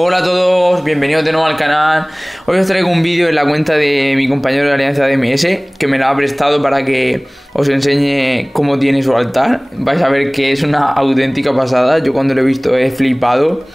Hola a todos, bienvenidos de nuevo al canal. Hoy os traigo un vídeo en la cuenta de mi compañero de Alianza DMS que me la ha prestado para que os enseñe cómo tiene su altar. Vais a ver que es una auténtica pasada. Yo cuando lo he visto he flipado.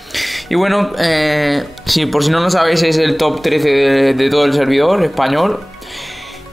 Y bueno, eh, si, por si no lo sabéis, es el top 13 de, de todo el servidor español.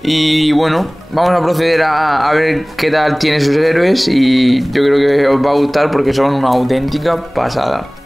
Y bueno, vamos a proceder a, a, ver qué tal tiene sus héroes y yo creo que os va a gustar porque son una auténtica pasada.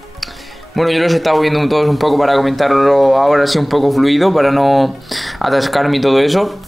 Bueno, yo los he estado viendo todos un poco para comentarlo ahora así un poco fluido, para no atascarme y todo eso.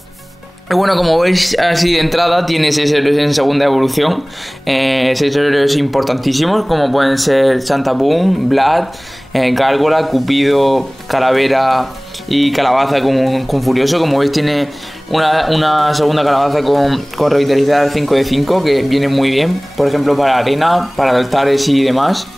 Y bueno, como veis así de entrada, tiene 6 héroes en segunda evolución. 6 eh, héroes importantísimos, como pueden ser Santa Boom, Vlad, eh, Gárgola, Cupido, Calavera y Calabaza con, Furioso. Como veis tiene una, una segunda Calabaza con, con, Revitalizar 5 de 5, que viene muy bien. Por ejemplo, para arena, para altares y demás.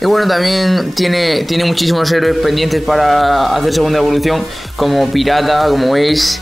Y bueno, también tiene, tiene muchísimos héroes pendientes para hacer segunda evolución, como Pirata, como veis,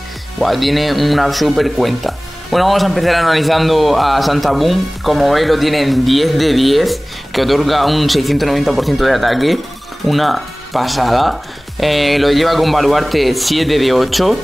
tiene una super cuenta. Bueno, vamos a empezar analizando a Santa Boom. Como veis, lo tiene en 10 de 10, que otorga un 690% de ataque. Una pasada. Eh, lo lleva con baluarte 7 de 8.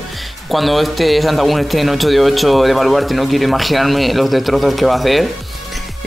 Cuando este Santa Boom esté en 8 de 8 de baluarte, no quiero imaginarme los destrozos que va a hacer.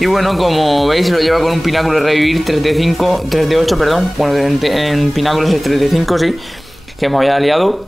Y bueno, como veis lo lleva con un pináculo revivir 3 de 5, 3 de 8, perdón. Bueno, en, pináculos es 3 de 5, sí, que me había liado.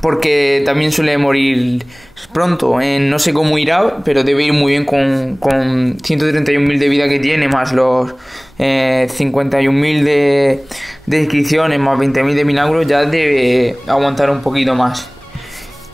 Porque también suele morir pronto. Eh, no sé cómo irá, pero debe ir muy bien con, con 131.000 de vida que tiene, más los eh, 51.000 de, de inscripciones, más 20.000 de milagros, ya debe aguantar un poquito más.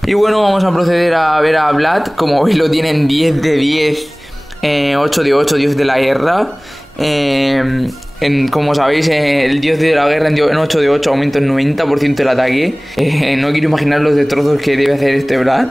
Y bueno, vamos a proceder a ver a Vlad. Como veis, lo tienen 10 de 10 eh, 8 de 8, Dios de la Guerra. Eh, en, como sabéis, eh, el Dios de la Guerra en 8 de 8 aumenta el 90% del ataque. Eh, no quiero imaginar los destrozos que debe hacer este Brad.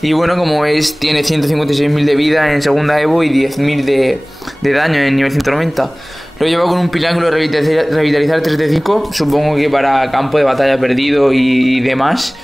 Y bueno, como veis, tiene 156.000 de vida en segunda Evo y 10.000 de, de, daño en nivel 190. Lo llevo con un piláculo de revitalizar, revitalizar 3 de 5, supongo que para campo de batalla perdido y demás.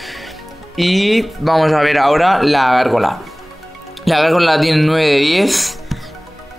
Y vamos a ver ahora la gárgola. La gárgola tiene 9 de 10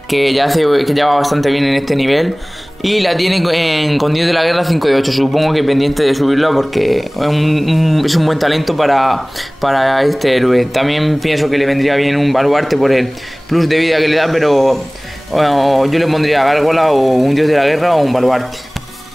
que ya, hace, que ya va bastante bien en este nivel. Y la tiene en, con Dios de la Guerra 5 de 8. Supongo que pendiente de subirla porque es un, buen talento para, para este héroe. También pienso que le vendría bien un baluarte por el plus de vida que le da, pero yo le pondría Gárgola o un Dios de la Guerra o un baluarte.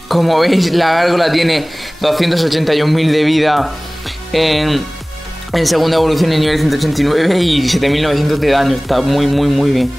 Como veis, la Gárgola tiene 281.000 de vida en, en segunda evolución en nivel 189 y 7.900 de daño. Está muy, muy, muy bien.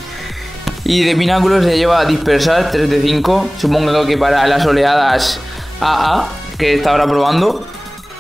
Y de pináculos se lleva a dispersar 3 de 5. Supongo que para las oleadas AA que está ahora probando.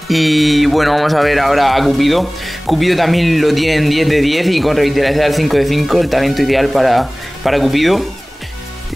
Y bueno, vamos a ver ahora a Cupido. Cupido también lo tiene en 10 de 10 y con revitalizar 5 de 5, el talento ideal para, para Cupido.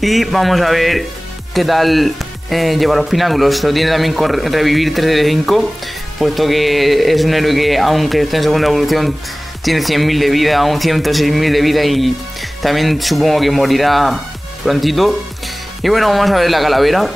Y vamos a ver qué tal eh, lleva los pináculos. Lo tiene también con revivir 3 de 5, puesto que es un héroe que, aunque esté en segunda evolución, tiene 100.000 de vida, un 106.000 de vida y también supongo que morirá prontito. Y bueno, vamos a ver la calavera.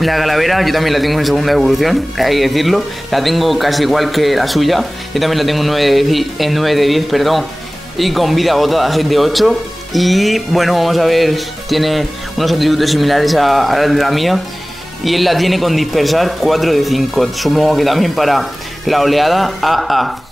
La calavera yo también la tengo en segunda evolución, hay que decirlo. La tengo casi igual que la suya. Yo también la tengo en 9 de 10, en 9 de 10 perdón. Y con vida agotada 6 de 8. Y bueno, vamos a ver, tiene unos atributos similares a, a de la mía. Y él la tiene con dispersar 4 de 5. Supongo que también para la oleada AA.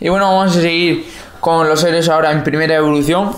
Y bueno, vamos a seguir con los seres ahora en primera evolución.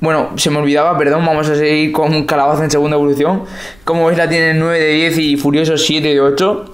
Bueno, se me olvidaba, perdón, vamos a seguir con Calabaza en segunda evolución. Como veis la tiene 9 de 10 y Furioso 7 de 8.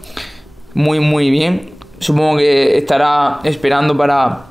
Muy, muy bien. Supongo que estará esperando para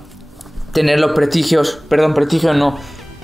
tener los prestigios, perdón, prestigios no.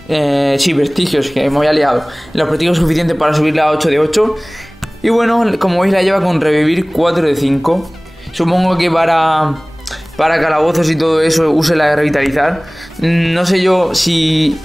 Eh, sí, prestigios, que me había liado. Los prestigios suficientes para subirla a 8 de 8. Y bueno, como veis la lleva con revivir 4 de 5. Supongo que para para calabozos y todo eso use la de revitalizar. No sé yo si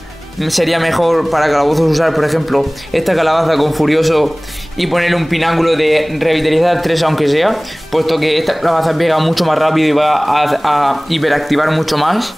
sería mejor para calabozos usar, por ejemplo, esta calabaza con furioso y ponerle un pináculo de revitalizar 3 aunque sea, puesto que esta calabaza pega mucho más rápido y va a, hiperactivar mucho más.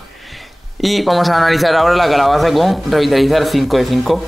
Y vamos a analizar ahora la calabaza con revitalizar 5 de 5.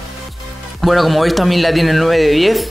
Bueno, como veis también la tiene 9 de 10.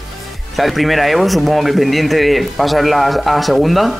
La primera Evo, supongo que pendiente de pasarla a segunda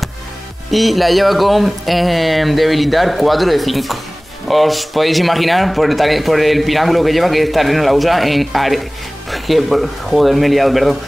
y la lleva con eh, debilitar 4 de 5. Os podéis imaginar por el, por el pináculo que lleva que esta arena la usa en are... que, joder, me he liado, perdón.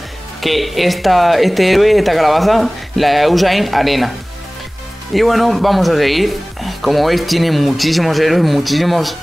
que esta, este héroe, esta calabaza, la usa en arena. Y bueno, vamos a seguir. Como veis, tiene muchísimos héroes, muchísimos...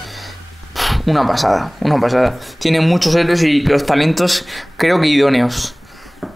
Una pasada, una pasada. Tiene muchos héroes y los talentos creo que idóneos.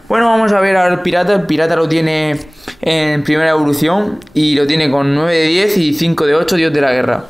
Bueno, vamos a ver el pirata. El pirata lo tiene en primera evolución y lo tiene con 9 de 10 y 5 de 8 Dios de la Guerra.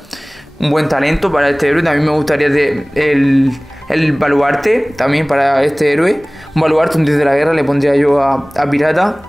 Un buen talento para este héroe. También me gustaría el, el baluarte también para este héroe. Un baluarte, un Dios de la Guerra le pondría yo a, a pirata.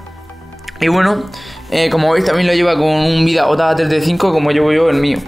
Y bueno, eh, como veis también lo lleva con un vida otada 3 de 5 como llevo yo el mío.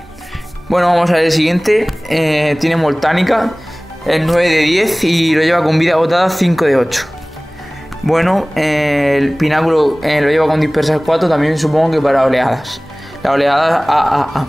Bueno, vamos a ver el siguiente. Eh, tiene Moltánica, el 9 de 10 y lo lleva con vida botada 5 de 8. Bueno, eh, el pináculo lo lleva con dispersar 4 también supongo que para oleadas. La oleada AAA.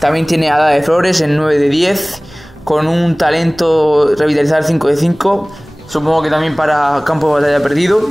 También tiene Hada de Flores, el 9 de 10, con un talento revitalizar 5 de 5. Supongo que también para campo de batalla perdido.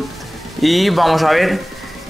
Y vamos a ver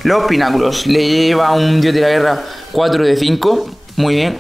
los pináculos. Le lleva un dios de la guerra 4 de 5. Muy bien.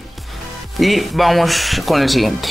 Y vamos con el siguiente.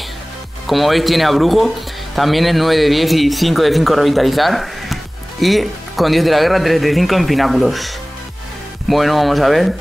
Como veis tiene a Brujo. También es 9 de 10 y 5 de 5 revitalizar. Y con dios de la guerra 3 de 5 en pináculos. Bueno, vamos a ver.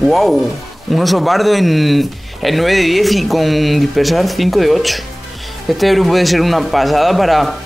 ¡Wow! Un oso pardo en, en 9 de 10 y con dispersar 5 de 8. Este héroe puede ser una pasada para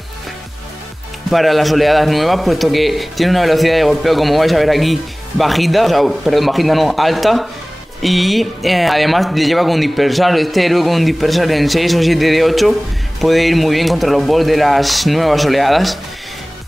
para las oleadas nuevas, puesto que tiene una velocidad de golpeo, como vais a ver aquí, bajita, o sea, perdón, bajita no, alta. Y eh, además le lleva con dispersar. Este héroe con dispersar en 6 o 7 de 8 puede ir muy bien contra los boss de las nuevas oleadas.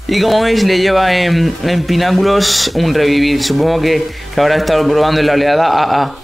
Y como veis, le lleva en, pináculos un revivir. Supongo que lo habrá estado probando en la oleada AA.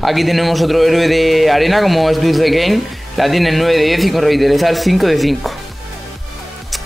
Aquí tenemos otro héroe de arena, como es Dulce Game. La tiene en 9 de 10 y con revitalizar 5 de 5.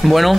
Bueno,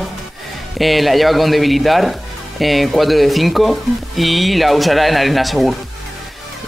eh, la lleva con debilitar 4 eh, de 5 y la usará en arena seguro.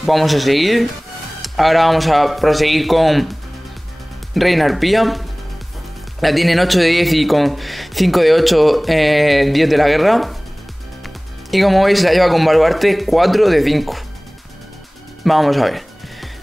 Vamos a seguir. Ahora vamos a proseguir con Reina Arpía. La tienen 8 de 10 y con 5 de 8 eh, 10 de la guerra. Y como veis la lleva con baluarte 4 de 5. Vamos a ver.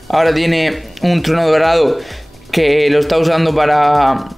Ahora tiene un trono dorado que lo está usando para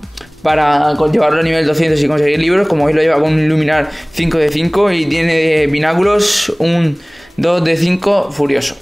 para llevarlo a nivel 200 y conseguir libros, como veis lo lleva con un Iluminar 5 de 5 y tiene de bináculos un 2 de 5 furioso.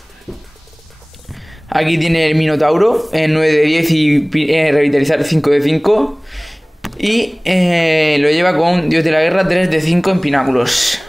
Aquí tiene el Minotauro en 9 de 10 y eh, revitalizar 5 de 5. Y eh, lo lleva con Dios de la Guerra 3 de 5 en pináculos.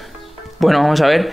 Bueno, vamos a ver.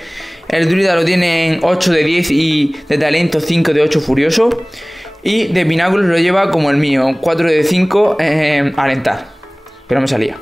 El druida lo tiene en 8 de 10 y de talento 5 de 8 furioso. Y de pináculos lo lleva como el mío, 4 de 5 eh, alentar. Pero me salía.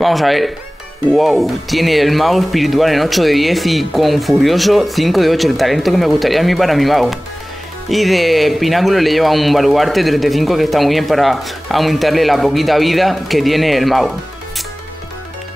Vamos a ver. Wow, tiene el mago espiritual en 8 de 10 y con furioso 5 de 8. El talento que me gustaría a mí para mi mago. Y de pináculo le lleva un baluarte 3 de 5 que está muy bien para aumentarle la poquita vida que tiene el mago.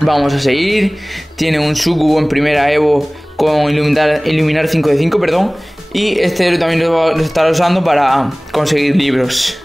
Vamos a seguir. Tiene un sucubo en primera Evo con iluminar, iluminar 5 de 5, perdón. Y este también lo, estará usando para conseguir libros.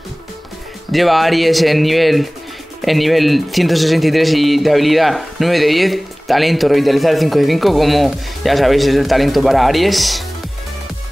Lleva Aries en nivel, en nivel 163 y de habilidad 9 de 10. Talento revitalizar 5 de 5, como ya sabéis es el talento para Aries.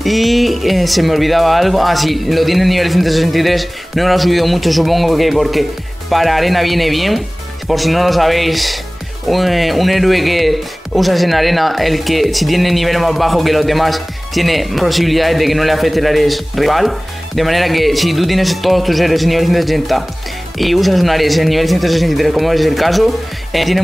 Y eh, se me olvidaba algo. Ah, sí, lo tiene en nivel 163. No lo ha subido mucho, supongo que porque para arena viene bien. Por si no lo sabéis, un, eh, un, héroe que usas en arena, el que si tiene nivel más bajo que los demás, tiene posibilidades de que no le afecte el Ares rival. De manera que si tú tienes todos tus héroes en nivel 180 y usas un Ares en nivel 163, como es el caso, eh, tienes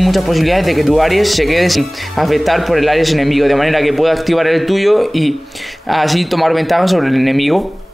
muchas posibilidades de que tu Ares se quede sin afectar por el Ares enemigo. De manera que pueda activar el tuyo y así tomar ventaja sobre el enemigo.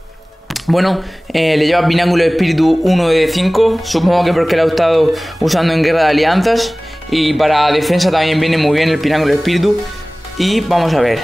Bueno, eh, le lleva Bináculo Espíritu 1 de 5, supongo que porque lo ha estado usando en Guerra de Alianzas. Y para defensa también viene muy bien el Pináculo Espíritu. Y vamos a ver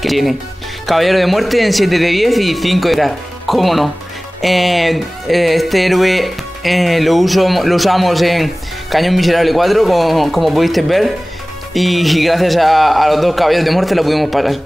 qué tiene. Caballero de Muerte en 7 de 10 y 5 de edad. ¿Cómo no? Eh, eh, este héroe eh, lo, uso, lo usamos en Cañón Miserable 4, como, como pudiste ver. Y, gracias a, los dos caballeros de muerte lo pudimos pasar.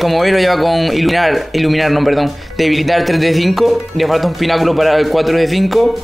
como veis lo lleva con iluminar, iluminar, no, perdón, debilitar 3 de 5. Le falta un pináculo para el 4 de 5.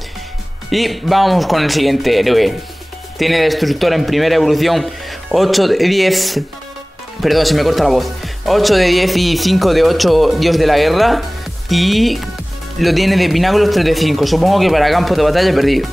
Y vamos con el siguiente héroe. Tiene destructor en primera evolución 8 de 10. Perdón, se me corta la voz. 8 de 10 y 5 de 8 Dios de la Guerra. Y lo tiene de pináculos 3 de 5. Supongo que para campo de batalla perdido.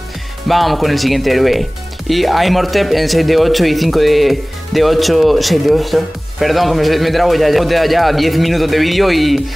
Vamos con el siguiente héroe. Y Imortep en 6 de 8 y 5 de, de 8, 6 de 8. Perdón, que me, me trago ya, ya, ya 10 minutos de vídeo y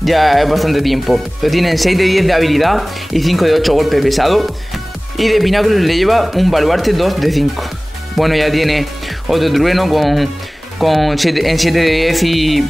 ya es bastante tiempo. Lo tienen 6 de 10 de habilidad y 5 de 8 golpe pesado. Y de pináculos le lleva un baluarte 2 de 5. Bueno, ya tiene otro trueno con, con 7, en 7 de 10 y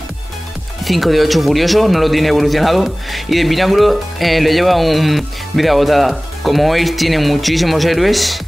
5 de 8 furioso, no lo tiene evolucionado. Y de pináculo eh, le lleva un vida agotada. Como veis, tiene muchísimos héroes.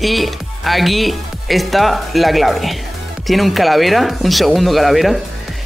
Y aquí está la clave. Tiene un calavera, un segundo calavera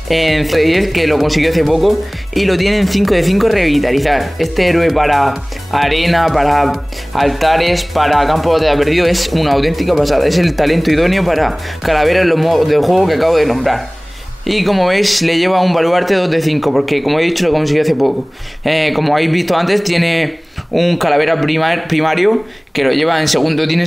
en C10 que lo consiguió hace poco y lo tiene en 5 de 5 revitalizar. Este héroe para arena, para altares, para campo de perdido es una auténtica pasada. Es el talento idóneo para calaveras los modos de juego que acabo de nombrar. Y como veis, le lleva un baluarte 2 de 5, porque como he dicho, lo consiguió hace poco. Eh, como habéis visto antes, tiene un calavera primario que lo lleva en segundo, tiene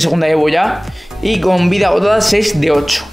segunda Evo ya. Y con vida agotada 6 de 8.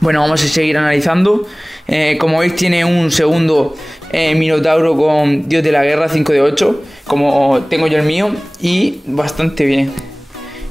Bueno, vamos a seguir analizando. Eh, como veis, tiene un segundo eh, Minotauro con Dios de la Guerra 5 de 8, como tengo yo el mío, y bastante bien.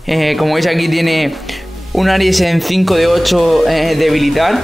Eh, como veis, aquí tiene un Aries en 5 de 8 debilitar.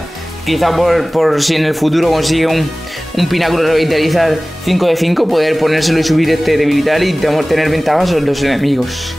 Quizá por, por, si en el futuro consigue un, un pináculo revitalizar 5 de 5, poder ponérselo y subir este debilitar y tener ventajas sobre los enemigos.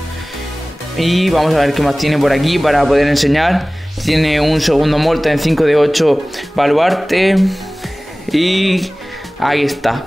Y vamos a ver qué más tiene por aquí para poder enseñar. Tiene un segundo Morta en 5 de 8 Baluarte. Y ahí está.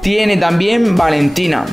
Tiene también Valentina.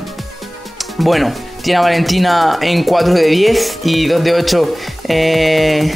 Bueno, tiene a Valentina en 4 de 10 y 2 de 8. Eh,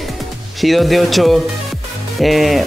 sí, 2 de 8 eh,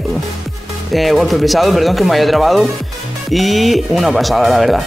eh, golpe pesado, perdón que me haya trabado. Y una pasada, la verdad.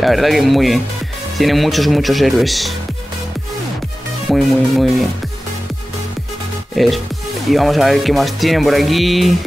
La verdad que muy bien. Tiene muchos, muchos héroes. Muy, muy, muy bien y vamos a ver qué más tienen por aquí.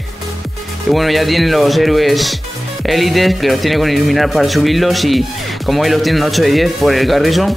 Y bueno, ya tienen los héroes élites que los tiene con iluminar para subirlos. Y como hoy los tienen 8 de 10 por el Garrison.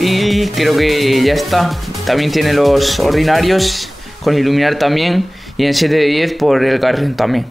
Y creo que ya está. También tiene los ordinarios con iluminar también. Y en 7 de 10 por el Garrison también.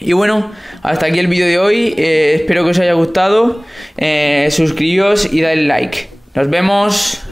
Y bueno, hasta aquí el vídeo de hoy. Eh, espero que os haya gustado. Eh, suscribíos y dale like. Nos vemos.